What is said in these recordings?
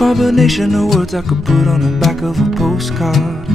combination of words I could put on the back of a postcard.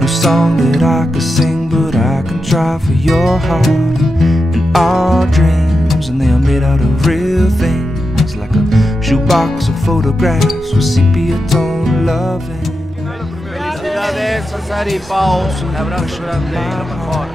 No song that I could sing, but I can try for your heart. And our dreams, and they are made out of real things, like a shoebox of photographs with sepia tone loving. Felicidades, César y. Un abrazo grande y lo mejor.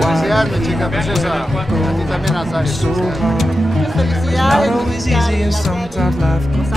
Felicidades, mi chica preciosa. A ti también, Azari. Not Felicidades, always easy, and sometimes life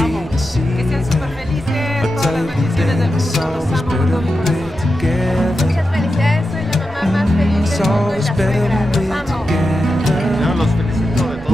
Muchas felicidades, soy la mamá más feliz del la los felicito de.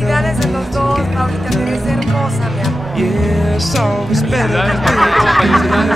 Felicidades los dos, hermosa, mi amor. Felicidades,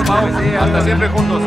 hasta siempre juntos.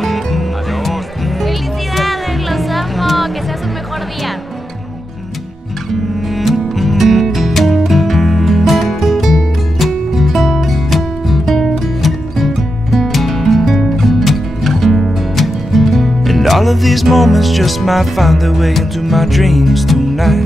All of these moments just might find their way into my dreams tonight.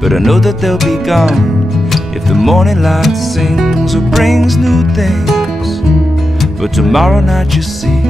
But I know that they'll be gone if the morning light sings or brings new things. But tomorrow night you see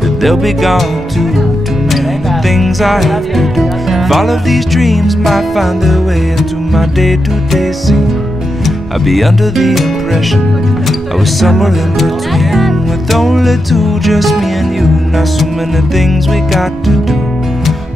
that they'll be gone too. Too many things I have to do. If all of these dreams might find their way into my day to day scene, I'd be under the impression I was somewhere in between with only two, just me and you. Not so many things we got to do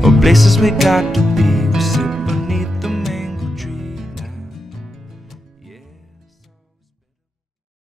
or places we got to be.